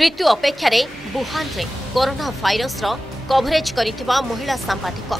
ମୃତ୍ୟୁ ଅପେକ୍ଷାରେ ବୁହାନରେ କରୋନା ଭାଇରସର କଭରେଜ୍ କରିଥିବା ମହିଳା ସାମ୍ବାଦିକ।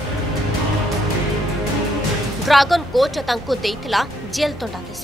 ଡ୍ରାଗନ କୋର୍ଟ ତାଙ୍କୁ ଦେଇଥିଲା ଜେଲ୍ ଦଣ୍ଡାଦେଶ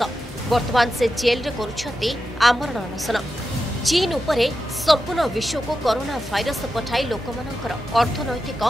ବର୍ତ୍ତମାନ ସେ ଜେଲ୍ରେ କରୁଛନ୍ତି ଆମରଣ ଅନଶନ। ଚୀନ ଉପରେ ସମ୍ପୂର୍ଣ୍ଣ ବିଶ୍ୱକୁ କରୋନା ଭାଇରସ ପଠାଇ ଲୋକମାନଙ୍କର ଅର୍ଥନୈତିକ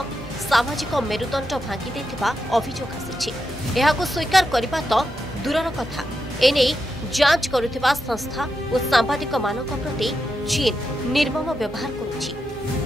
ସାମାଜିକ ମେରୁଦଣ୍ଡ ଭାଙ୍ଗି ଦେଇଥିବା ଅଭିଯୋଗ ଆସିଛି। ଏହାକୁ ସ୍ୱୀକାର କରିବା ତ ଦୂରର କଥା। ଏନେଇ ଯାଞ୍ଚ କରୁଥିବା ସଂସ୍ଥା ଓ ସାମ୍ବାଦିକମାନଙ୍କ ପ୍ରତି ଚୀନ ନିର୍ମମ ବ୍ୟବହାର କରୁଛି।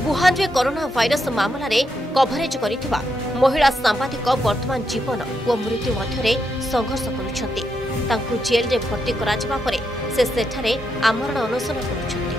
ବୁହାନରେ କରୋନା ଭାଇରସ ମାମଲାରେ କଭରେଜ କରିଥିବା ମହିଳା ସାମ୍ବାଦିକ ବର୍ତ୍ତମାନ ଜୀବନ ଓ ମୃତ୍ୟୁ ମଧ୍ୟରେ ସଂଘର୍ଷ କରୁଛନ୍ତି। ତାଙ୍କୁ ଜେଲ୍ରେ ଭର୍ତ୍ତି କରାଯିବା ପରେ ସେ ସେଠାରେ ଆମରଣ ଅନଶନ କରୁଛନ୍ତି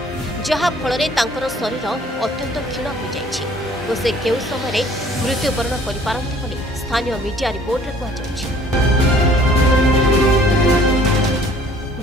ଯାହାଫଳରେ ତାଙ୍କର ଶରୀର ଅତ୍ୟନ୍ତ କ୍ଷୀଣ ହୋଇଯାଇଛି ଓ ସେ କେଉଁ ସମୟରେ ମୃତ୍ୟୁବରଣ କରିପାରନ୍ତି ବୋଲି ସ୍ଥାନୀୟ ମିଡିଆ ରିପୋର୍ଟରେ କୁହାଯାଉଛି।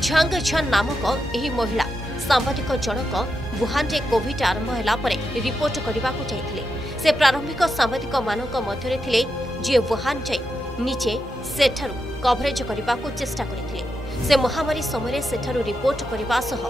ଝାଙ୍ଗ ଝାନ୍ ନାମକ ଏହି ମହିଳା ସାମ୍ବାଦିକ ଜଣକ ବୁହାନରେ କୋଭିଡ୍ ଆରମ୍ଭ ହେଲା ପରେ ରିପୋର୍ଟ କରିବାକୁ ଯାଇଥିଲେ। ସେ ପ୍ରାରମ୍ଭିକ ସାମ୍ବାଦିକମାନଙ୍କ ମଧ୍ୟରେ ଥିଲେ ଯିଏ ବୁହାନ ଯାଇ ନିଜେ ସେଠାରୁ କଭରେଜ କରିବାକୁ ଚେଷ୍ଟା କରିଥିଲେ। ସେ ମହାମାରୀ ସମୟରେ ସେଠାରୁ ରିପୋର୍ଟ କରିବା ସହ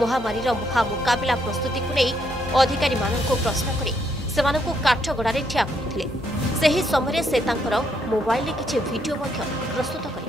ମହାମାରୀର ମହାମୁକାବିଲା ପ୍ରସ୍ତୁତିକୁ ନେଇ ଅଧିକାରୀମାନଙ୍କୁ ପ୍ରଶ୍ନ କରି ସେମାନଙ୍କୁ କାଠଗଡ଼ାରେ ଠିଆ କରିଥିଲେ। ସେହି ସମୟରେ ସେ ତାଙ୍କର ମୋବାଇଲରେ କିଛି ଭିଡିଓ ମଧ୍ୟ ପ୍ରସ୍ତୁତ କରିଥିଲେ।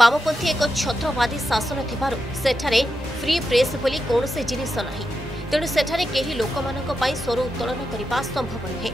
ବାମପନ୍ଥୀ ଏକ ଛତ୍ରବାଦୀ ଶାସନ ଥିବାରୁ ସେଠାରେ ଫ୍ରି ପ୍ରେସ୍ ବୋଲି କୌଣସି ଜିନିଷ ନାହିଁ। ତେଣୁ ସେଠାରେ କେହି ଲୋକମାନଙ୍କ ପାଇଁ ସ୍ୱର ଉତ୍ତୋଳନ କରିବା ସମ୍ଭବ ନୁହେଁ।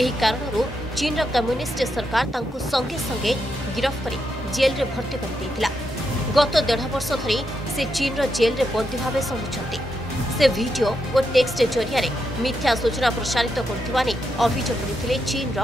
ଏହି କାରଣରୁ ଚୀନର କମ୍ୟୁନିଷ୍ଟ ସରକାର ତାଙ୍କୁ ସଙ୍ଗେ ସଙ୍ଗେ ଗିରଫ କରି ଜେଲ୍ରେ ଭର୍ତ୍ତି କରିଦେଇଥିଲା। ଗତ ଦେଢ଼ ବର୍ଷ ଧରି ସେ ଚୀନର ଜେଲ୍ରେ ବନ୍ଦୀ ଭାବେ ଶୁଣୁଛନ୍ତି ସେ ଭିଡିଓ ଓ ଟେକ୍ସଟ ଜରିଆରେ ମିଥ୍ୟା ସୂଚନା ପ୍ରସାରିତ କରୁଥିବା ନେଇ ଅଭିଯୋଗ କରିଥିଲେ ଚୀନର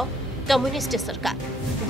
କମ୍ୟୁନିଷ୍ଟ ସରକାର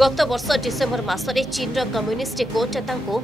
ଗତ ବର୍ଷ ଡିସେମ୍ବର ମାସରେ ଚୀନର କମ୍ୟୁନିଷ୍ଟ କୋର୍ଟ ତାଙ୍କୁ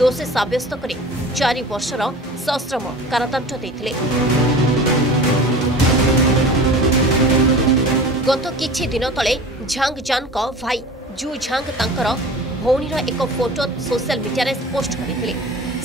ଦୋଷୀ ସାବ୍ୟସ୍ତ କରି ଚାରି ବର୍ଷର ସଶ୍ରମ କାରାଦଣ୍ଡ ଦେଇଥିଲେ। ଗତ କିଛି ଦିନ ତଳେ ଝାଙ୍ଗ ଜାନ୍ଙ୍କ ଭାଇ ଜୁ ଝାଙ୍ଗ ତାଙ୍କର ଭଉଣୀର ଏକ ଫଟୋ ସୋସିଆଲ ମିଡିଆରେ ପୋଷ୍ଟ କରିଥିଲେ।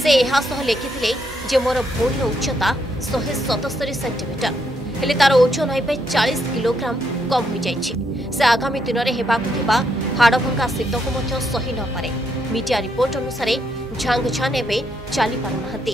ସେ ଏହା ସହ ଲେଖିଥିଲେ ଯେ ମୋର ଭଉଣୀର ଉଚ୍ଚତା ଶହେ ସତସ୍ତରୀ ସେଣ୍ଟିମିଟର। ହେଲେ ତାର ଓଜନ ଏବେ ଚାଳିଶ କିଲୋଗ୍ରାମ କମ୍ ହୋଇଯାଇଛି। ସେ ଆଗାମୀ ଦିନରେ ହେବାକୁ ଥିବା ହାଡ଼ଭଙ୍ଗା ଶୀତକୁ ମଧ୍ୟ ସହି ନପାରେ ମିଡିଆ ରିପୋର୍ଟ ଅନୁସାରେ ଝାଙ୍ଗ ଝାନ୍ ଏବେ ଚାଲିପାରୁନାହାନ୍ତି।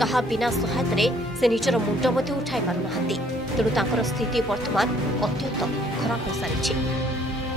କାହା ବିନା ସହାୟତାରେ ସେ ନିଜର ମୁଣ୍ଡ ମଧ୍ୟ ଉଠାଇ ପାରୁନାହାନ୍ତି। ତେଣୁ ତାଙ୍କର ସ୍ଥିତି ବର୍ତ୍ତମାନ ଅତ୍ୟନ୍ତ ଖରାପ ହୋଇସାରିଛି।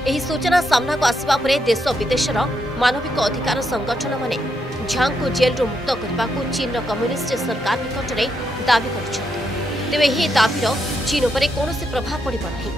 ଏହି ସୂଚନା ସାମ୍ନାକୁ ଆସିବା ପରେ ଦେଶ ବିଦେଶର ମାନବିକ ଅଧିକାର ସଂଗଠନମାନେ ଝାଙ୍ଗକୁ ଜେଲ୍ରୁ ମୁକ୍ତ କରିବାକୁ ଚୀନର କମ୍ୟୁନିଷ୍ଟ ସରକାର ନିକଟରେ ଦାବି କରିଛନ୍ତି। ତେବେ ଏହି ଦାବିର ଚୀନ ଉପରେ କୌଣସି ପ୍ରଭାବ ପଡ଼ିବ ନାହିଁ।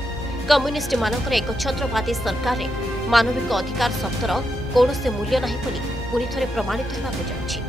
କମ୍ୟୁନିଷ୍ଟମାନଙ୍କର ଏକ ଛତ୍ରବାଦୀ ସରକାରରେ ମାନବିକ ଅଧିକାର ଶବ୍ଦର କୌଣସି ମୂଲ୍ୟ ନାହିଁ ବୋଲି ପୁଣି ଥରେ ପ୍ରମାଣିତ ହେବାକୁ ଯାଉଛି।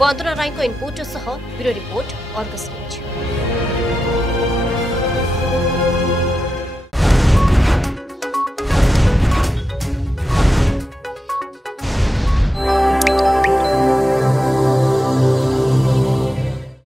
ବନ୍ଦନା ରାୟଙ୍କ ଇନପୁଟ ସହ ବ୍ୟୁରୋ ରିପୋର୍ଟ ଅର୍ଗସ୍ ନ୍ୟୁଜ୍